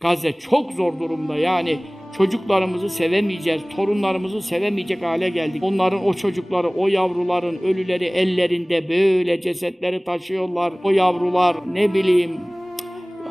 Gazze çok zor durumda yani çocuklarımızı sevemeyeceğiz, torunlarımızı sevemeyecek hale geldik. Onların o çocukları, o yavruların ölüleri ellerinde böyle cesetleri taşıyorlar. O yavrular ne bileyim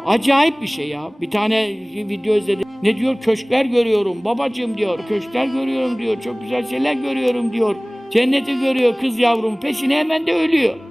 Acayip bir şey ya. Bir tane video izledim. Ne diyor? Köşkler görüyorum. Babacığım diyor. Köşkler görüyorum diyor. Çok güzel şeyler görüyorum diyor. Cenneti görüyor kız yavrum. Peşine hemen de ölüyor.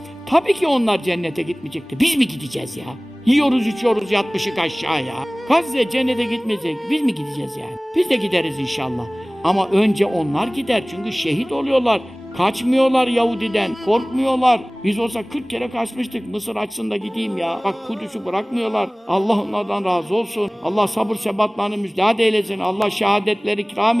Tabii ki onlar cennete gitmeyecekti. Biz mi gideceğiz ya? Yiyoruz içiyoruz yatmışık aşağıya. Gazze cennete gitmeyecek. Biz mi gideceğiz yani? Biz de gideriz inşallah. Ama önce onlar gider çünkü şehit oluyorlar. Kaçmıyorlar Yahudiden, korkmuyorlar. Biz olsa 40 kere kaçmıştık. Mısır açsın da gideyim ya. Bak Kudüs'ü bırakmıyorlar. Allah onlardan razı olsun. Allah sabır sebatlarını müjdat eylesin. Allah şehadetleri ikram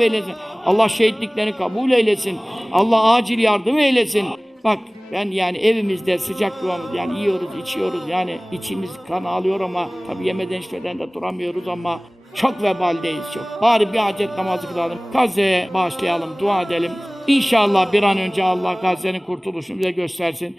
eylesin. Allah şehitliklerini kabul eylesin. Allah acil yardım eylesin. Bak ben yani evimizde sıcak yuvamız yani yiyoruz, içiyoruz yani içimiz kan ağlıyor ama tabi yemeden içmeden de duramıyoruz ama çok vebaldeyiz çok. Bari bir hacet namazı kılalım. Gazze'ye bağışlayalım, dua edelim. İnşallah bir an önce Allah Gazze'nin kurtuluşunu bize göstersin.